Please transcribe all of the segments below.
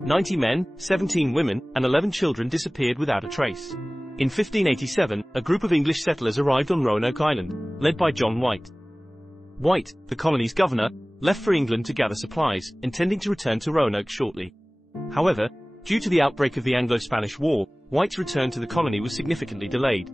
90 men, 17 women, and 11 children disappeared without a trace. In 1587, a group of English settlers arrived on Roanoke Island, led by John White. White, the colony's governor, left for England to gather supplies, intending to return to Roanoke shortly. However, due to the outbreak of the Anglo-Spanish War, White's return to the colony was significantly delayed.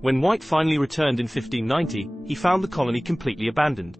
When White finally returned in 1590, he found the colony completely abandoned.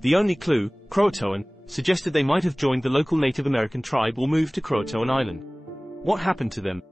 The only clue, Croatoan, suggested they might have joined the local Native American tribe or moved to Croatoan Island. What happened to them?